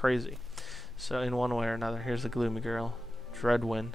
crazy. So in one way or another, here's the gloomy girl, Dredhwen.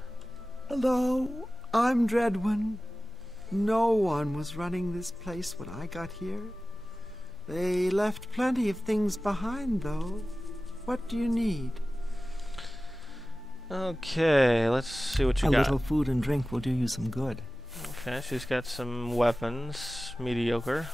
Hello, I'm Dredhwen. No one was running this place when I got here. They left plenty of things behind, though. What do you need? Okay, let's see what you A got. little food and drink will do you some good. Okay, she's got some weapons, mediocre,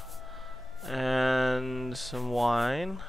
and some wine.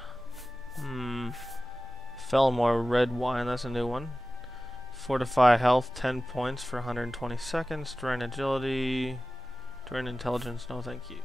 Hmm. Felmore red wine, that's a new one. Fortify health, 10 points for 120 seconds. Drain agility, drain intelligence, no thank you.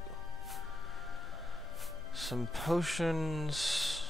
Some potions.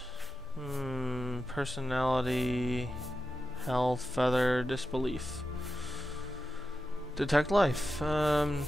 Hmm. Personality, health, feather, disbelief. Detect life. Um,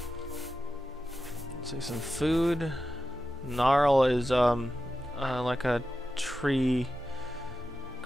let's see some food. Gnarl is um uh, like a tree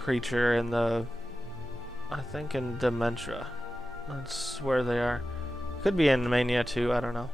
creature in the I think in Dementia. That's where they are. Could be in Mania too, I don't know.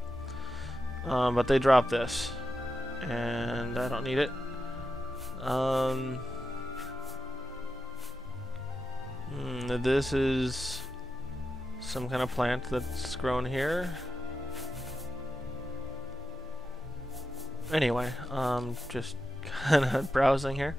Um, but they dropped this. And I don't need it. Um mm, this is some kind of plant that's grown here. Anyway, um, just kind of browsing here.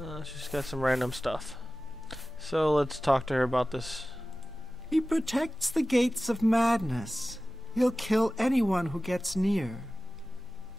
Uh, she's got some random stuff. So let's talk to her about this. He protects the gates of madness. He'll kill anyone who gets near.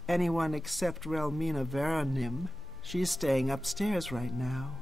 Anyone except Relmyna Verenim. She's staying upstairs right now.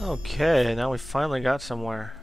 Okay, now we finally got somewhere.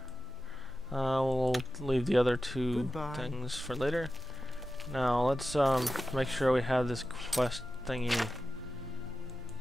Uh, we'll leave the other two Goodbye. things for later. Now let's um make sure we have this quest thingy.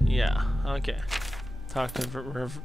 Yeah. Okay. Talk to. Ver- Rev-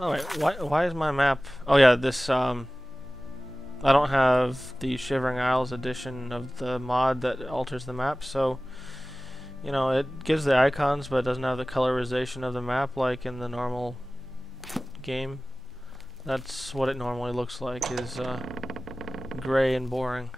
oh wait. Why? Why is my map? Oh yeah. This um. I don't have the Shivering Isles edition of the mod that alters the map, so you know it gives the icons, but it doesn't have the colorization of the map like in the normal game. That's what it normally looks like. Is uh, gray and boring.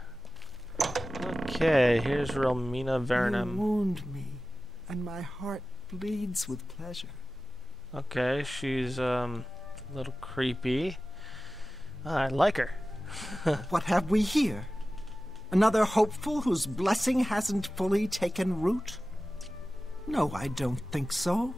Okay, here's Romina You Vernum. wound me, and my heart bleeds with pleasure. Okay, she's um a little creepy. I like her. What have we here? Another hopeful whose blessing hasn't fully taken root? No, I don't think so.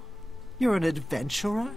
You're an adventurer?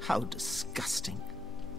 How disgusting.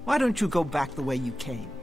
Why don't you go back the way you came?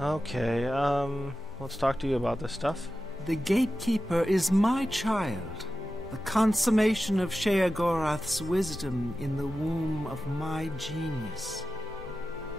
Okay, um, let's talk to you about this stuff. The gatekeeper is my child, the consummation of Sheogorath's wisdom in the womb of my genius.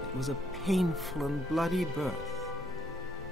It was a painful and bloody birth,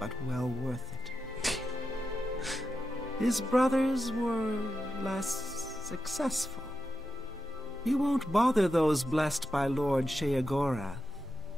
but well worth it. His brothers were less successful. You won't bother those blessed by Lord Sheogorath.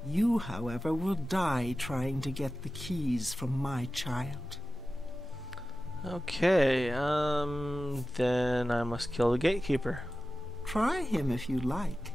You, however, will die trying to get the keys from my child. Okay, um, then I must kill the gatekeeper. Try him if you like.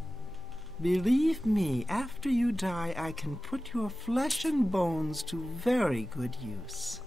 Believe me, after you die, I can put your flesh and bones to very good use.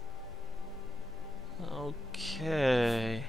Okay,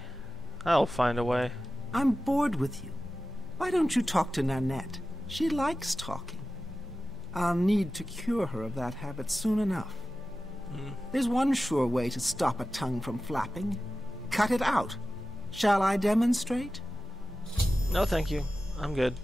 I'll find a way. I'm bored with you. Why don't you talk to Nanette? She likes talking. I'll need to cure her of that habit soon enough. There's one sure way to stop a tongue from flapping. Cut it out. Shall I demonstrate? No, thank you. I'm good.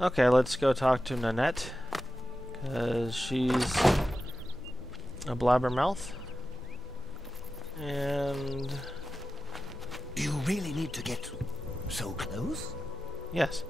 Okay, let's go talk to Nanette. Because she's a blabbermouth. And Do you really need to get so close? yes.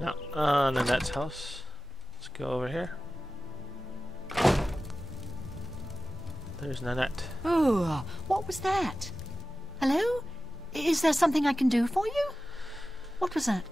Now, uh, Nanette's house. Let's go over here. There's Nanette. Oh, what was that? Hello? Is there something I can do for you? What was that?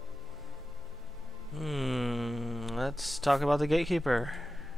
Hmm, let's talk about the gatekeeper.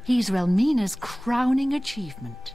He's Relmyna's crowning achievement.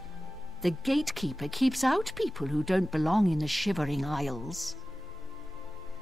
The gatekeeper keeps out people who don't belong in the Shivering Isles.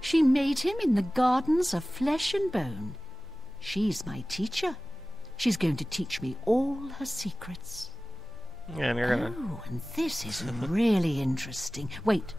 She made him in the gardens of flesh and bone. She's my teacher. She's going to teach me all her secrets. And you're gonna. Oh, and this is really interesting. Wait.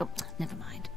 Oh, never mind.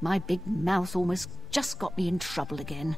My big mouth almost just got me in trouble again.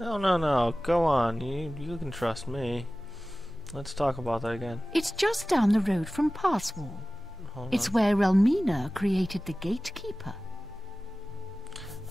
No, no, no. Go on. You you can trust me. Let's talk about that again. It's just down the road from Passwall. Hold It's where Elmina created the gatekeeper.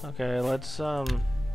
Okay, let's um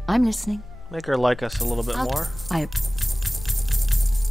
I'm listening. make her like us a little bit I'll- more I.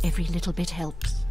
Every little bit helps.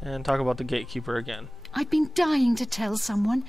and talk about the gatekeeper again. I've been dying to tell someone.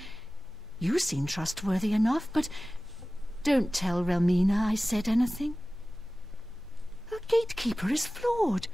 You seem trustworthy enough, but don't tell Relmyna I said anything. Her gatekeeper is flawed.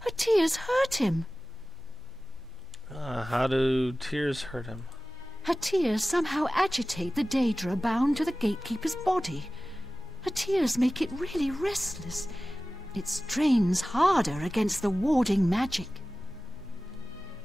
Her tears hurt him. Uh, how do tears hurt him? Her tears somehow agitate the Daedra bound to the gatekeeper's body. Her tears make it really restless. It strains harder against the warding magic.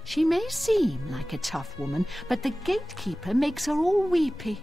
She may seem like a tough woman, but the gatekeeper makes her all weepy.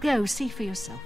Go see for yourself.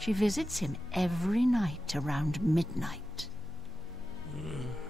She visits him every night around midnight.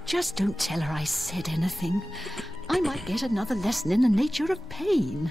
Just don't tell her I said anything. I might get another lesson in the nature of pain.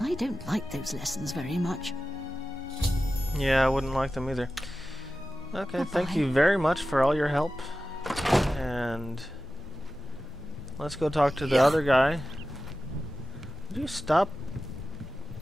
I don't like those lessons very much. Yeah, I wouldn't like them either. Okay, thank Bye-bye. you very much for all your help. And let's go talk to the other guy. Would you stop?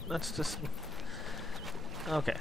That's just okay.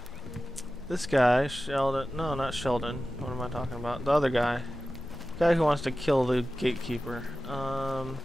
This guy, Sheldon. No, not Sheldon. What am I talking about? The other guy. Guy who wants to kill the gatekeeper. Um.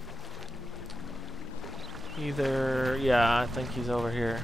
Either, yeah, I think he's over here.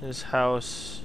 His house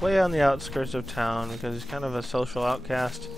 way on the outskirts of town because he's kind of a social outcast.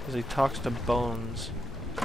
Because he talks to bones.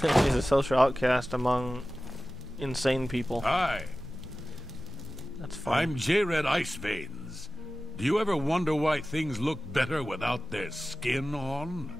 he's a social outcast among insane people. Hi, That's fine. I'm Jayred Ice-Veins. Do you ever wonder why things look better without their skin on?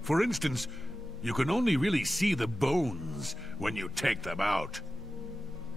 For instance, you can only really see the bones when you take them out.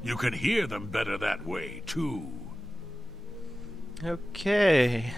You can hear them better that way, too. Okay.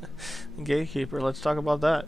Gatekeeper, let's talk about that.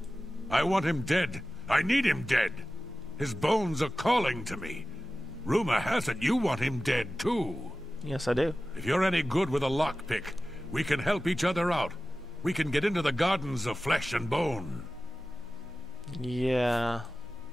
I want him dead. I need him dead. His bones are calling to me. Rumor has it you want him dead, too. Yes, I do. If you're any good with a lockpick, we can help each other out. We can get into the gardens of flesh and bone. Yeah.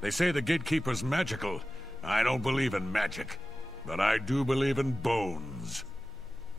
They say the gatekeeper's magical. I don't believe in magic, but I do believe in bones.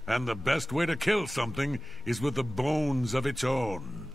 And the best way to kill something is with the bones of its own.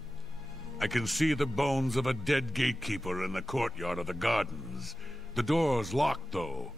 I can see the bones of a dead gatekeeper in the courtyard of the gardens. The door's locked, though.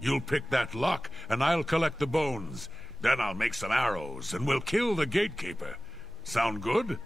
You'll pick that lock, and I'll collect the bones. Then I'll make some arrows, and we'll kill the gatekeeper. Sound good?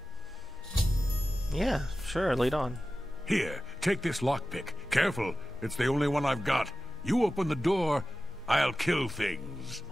Yeah, sure, lead on. Here, take this lockpick. Careful, it's the only one I've got. You open the door, I'll kill things.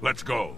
Let's go.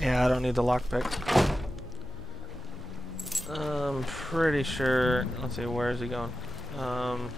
Yeah, I don't need the lockpick. I'm pretty sure. Let's see, where is he going? Um,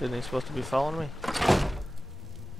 isn't he supposed to be following me?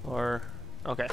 Or okay,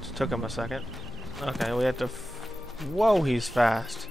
just took him a second. Okay, we have to. F Whoa, he's fast.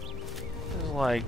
He's like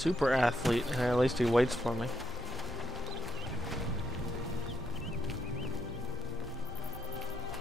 super athlete. At least he waits for me.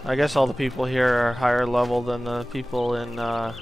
I guess all the people here are higher level than the people in uh,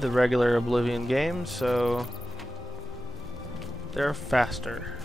the regular Oblivion game, so they're faster.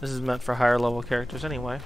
This is meant for higher level characters anyway.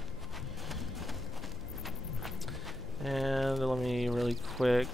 And let me really quick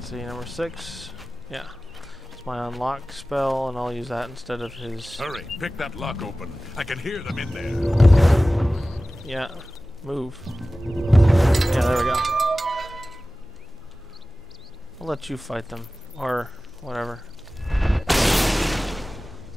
see number six. Yeah. It's my unlock spell and I'll use that instead of his Hurry, pick that lock open. I can hear them in there. Yeah, move. Yeah, there we go. I'll let you fight them. Or whatever.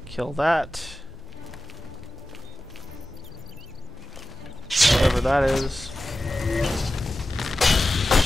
Kill that. Whatever that is.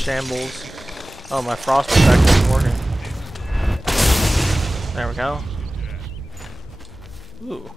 Shambles. Oh, my frost effect isn't working. There we go. Ooh.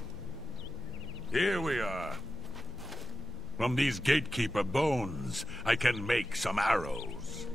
Here we are. From these gatekeeper bones, I can make some arrows.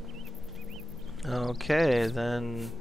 Okay, then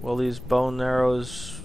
will these bone arrows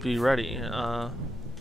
be ready? Uh,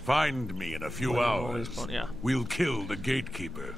Find me in a few when will these hours. bone- yeah. We'll kill the gatekeeper.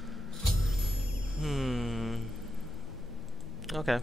Hmm. Okay.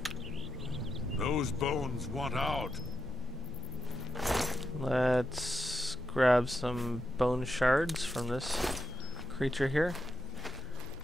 Those bones want out. Let's grab some bone shards from this creature here.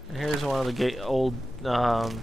And here's one of the gate old um,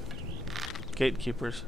gatekeepers.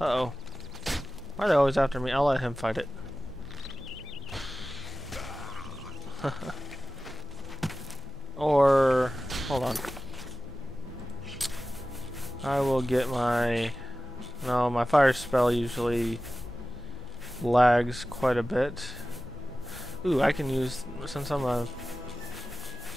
Uh oh. Why are they always after me? I'll let him fight it. or hold on. I will get my no, my fire spell usually lags quite a bit. Ooh, I can use since I'm a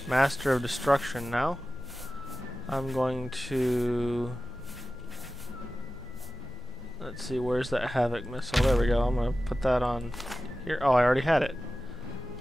master of destruction now. I'm going to let's see, where's that havoc missile? There we go. I'm gonna put that on here. Oh, I already had it.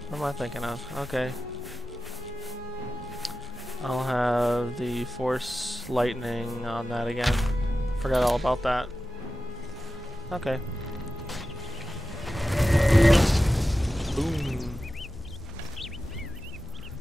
What am I thinking of? Okay. I'll have the force lightning on that again. Forgot all about that. Okay. Boom.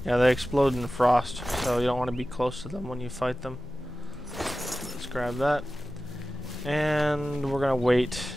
Yeah, they explode in frost, so you don't want to be close to them when you fight them. Let's grab that. And we're gonna wait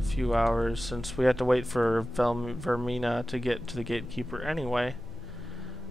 a few hours since we have to wait for Vel- Vermina to get to the gatekeeper anyway.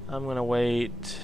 I'm gonna wait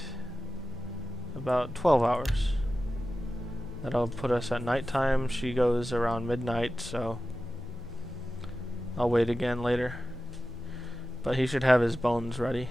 about 12 hours. That'll put us at nighttime. She goes around midnight, so I'll wait again later. But he should have his bones ready.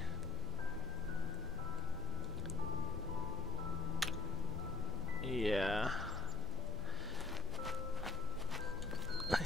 Yeah.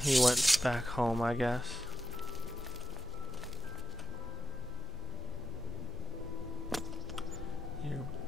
He went back home, I guess.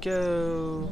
Go.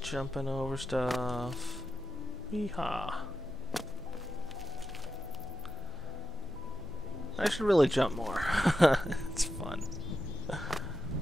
Jumping over stuff. Yeehaw. I should really jump more. it's fun.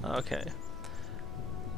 Okay.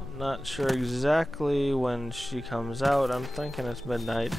I'm not sure exactly when she comes out. I'm thinking it's midnight.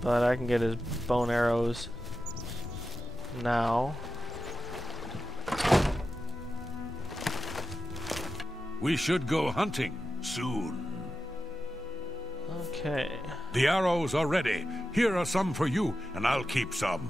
But I can get his bone arrows now. We should go hunting soon. Okay. The arrows are ready. Here are some for you, and I'll keep some.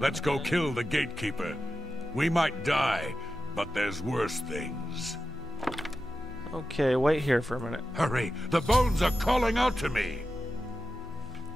Let's go kill the gatekeeper. We might die, but there's worse things. Okay, wait here for a minute. Hurry, the bones are calling out to me.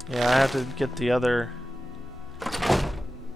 Yeah, I have to get the other.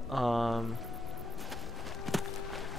Um.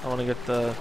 I want to get the.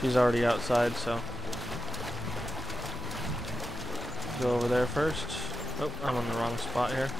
She's already outside, so. Go over there first. Oh, I'm on the wrong spot here.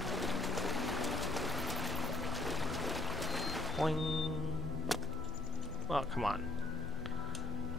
Boing. Oh, come on.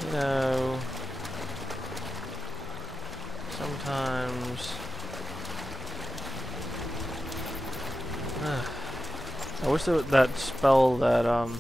You know, I wish that that spell that um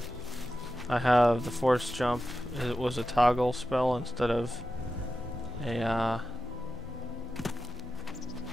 I have the force jump it was a toggle spell instead of a uh,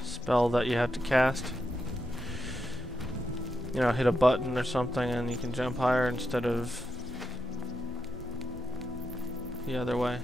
spell that you have to cast. You know, hit a button or something and you can jump higher instead of the other way.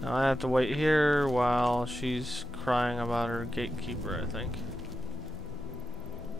Now I have to wait here while she's crying about her gatekeeper, I think.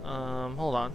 Um, hold on.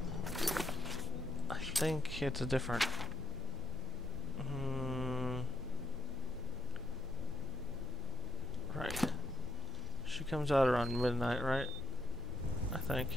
I think it's a different. Mm, right. She comes out around midnight, right? I think.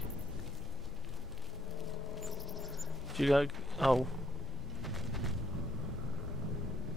If you got. Oh.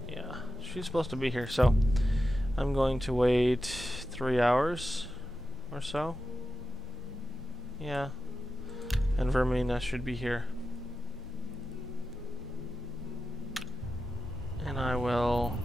Yeah, she's supposed to be here, so I'm going to wait three hours or so. Yeah. And Vermina should be here. And I will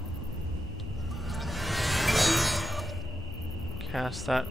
cast that.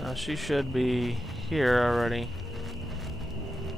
Uh, she should be here already.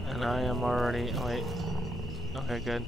And I am already. Oh, wait. Okay, good.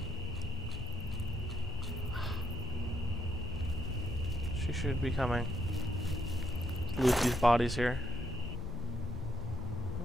She should be coming. Loot these bodies here.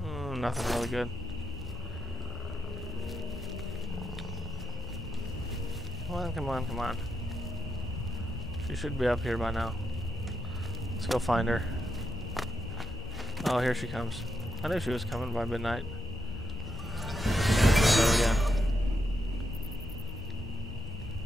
Mm, nothing really good. Come on, come on, come on. She should be up here by now. Let's go find her. Oh, here she comes. I knew she was coming by midnight. We go.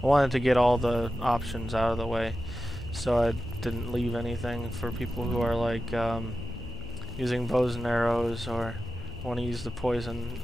I wanted to get all the options out of the way so I didn't leave anything for people who are like um, using bows and arrows or want to use the poison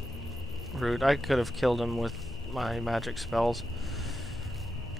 route. I could have killed him with my magic spells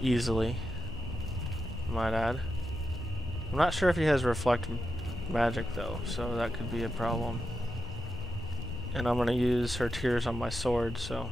easily, might add. I'm not sure if he has reflect magic though, so that could be a problem. And I'm gonna use her tears on my sword, so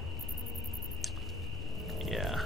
yeah.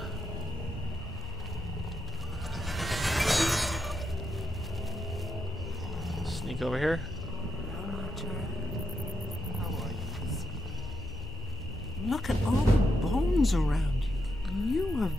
Sneak over here.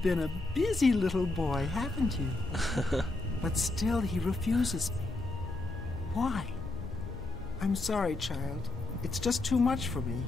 Been a busy little boy, haven't you? but still, he refuses me. Why? I'm sorry, child. It's just too much for me.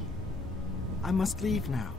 I must leave now.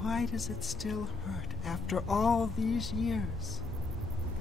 Why does it still hurt after all these years?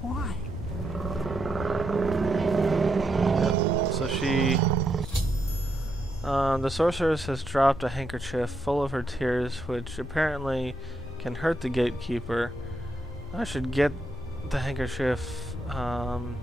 Why? So she. Um, the sorceress has dropped a handkerchief full of her tears, which apparently can hurt the gatekeeper. I should get the handkerchief. Um,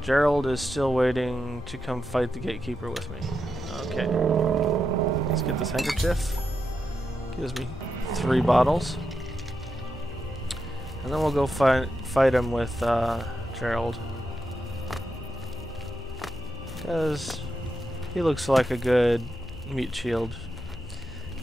Gerald is still waiting to come fight the gatekeeper with me. Okay. Let's get this handkerchief. Gives me three bottles. And then we'll go fight fight him with uh, Gerald. Because he looks like a good meat shield.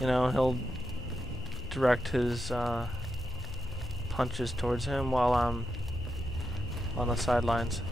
You know, he'll direct his uh, punches towards him while I'm on the sidelines.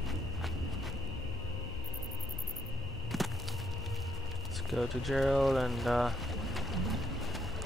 Let's go to Gerald and uh,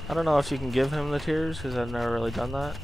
I don't know if you can give him the tears because I've never really done that.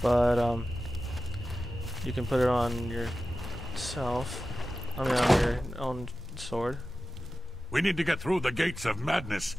But um, you can put it on yourself. I mean, on your own sword. We need to get through the gates of madness.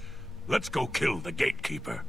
Let's go kill the gatekeeper.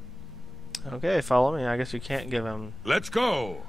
Okay, follow me. I guess you can't give him Let's go.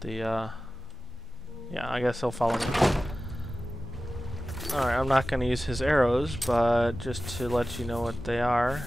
the, uh... Yeah, I guess he'll follow me. Alright, I'm not going to use his arrows, but just to let you know what they are.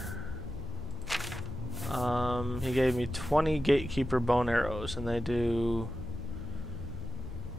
Um, he gave me 20 Gatekeeper bone arrows, and they do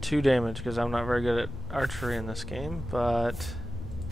2 damage, because I'm not very good at archery in this game, but...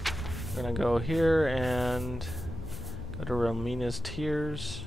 I'm going to go here and go to Romina's Tears.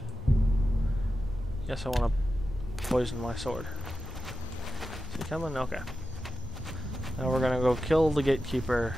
Yes, I want to poison my sword. Is he coming? Okay. Now we're gonna go kill the gatekeeper.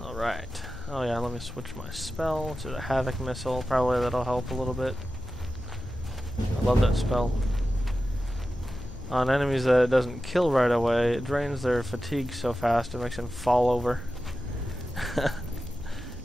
Alright. Oh yeah, let me switch my spell to the Havoc Missile. Probably that'll help a little bit. I love that spell. On enemies that it doesn't kill right away, it drains their fatigue so fast it makes them fall over.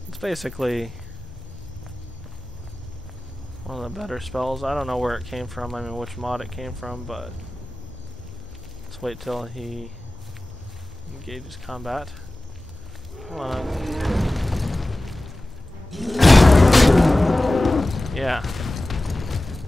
it's basically one of the better spells. I don't know where it came from, I mean which mod it came from, but let's wait till he engages combat. Come on. Yeah.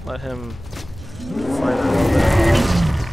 Let him fight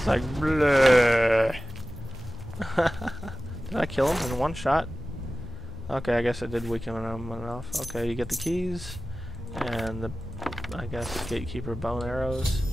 like bleh. did I kill him in one shot? Okay, I guess I did weaken him enough. Okay, you get the keys and the I guess gatekeeper bone arrows.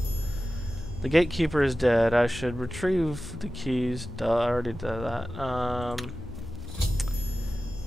The gatekeeper is dead. I should retrieve the keys. Duh, I already did that. Um,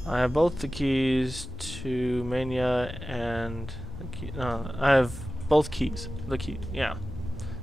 I have both the keys to Mania and the key. No, I have both keys. The key, yeah,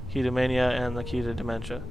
key to Mania and the key to Dementia.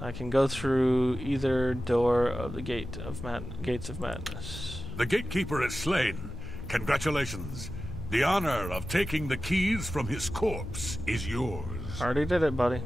I can go through either door of the gate of mad gates of madness. The gatekeeper is slain. Congratulations. The honor of taking the keys from his corpse is yours. Already did it, buddy.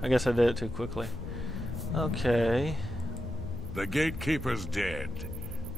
I guess I did it too quickly. Okay. The gatekeeper's dead.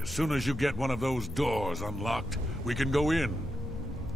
As soon as you get one of those doors unlocked, we can go in.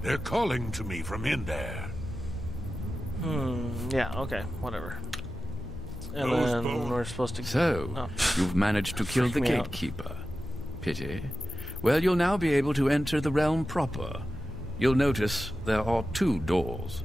They're calling to me from in there. Hmm. Yeah. Okay. Whatever. And Those then bones- we're supposed to. So, Oh. you've managed to kill the me out. gatekeeper. Pity. Well, you'll now be able to enter the realm proper. You'll notice there are two doors.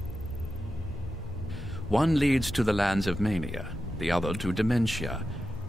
One leads to the lands of Mania, the other to Dementia.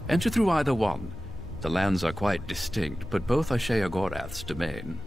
Enter through either one. The lands are quite distinct, but both are Sheogorath's domain.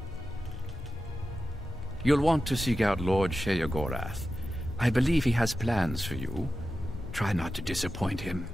You'll want to seek out Lord Sheogorath. I believe he has plans for you. Try not to disappoint him.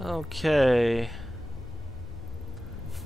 Okay.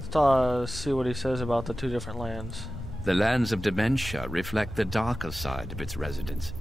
Let's uh, see what he says about the two different lands. The lands of dementia reflect the darker side of its residents.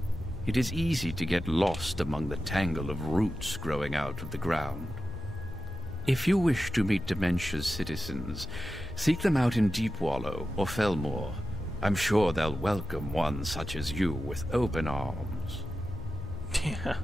It is easy to get lost among the tangle of roots growing out of the ground. If you wish to meet dementia's citizens, seek them out in Deep Wallow or Fellmoor. I'm sure they'll welcome one such as you with open arms. Yeah.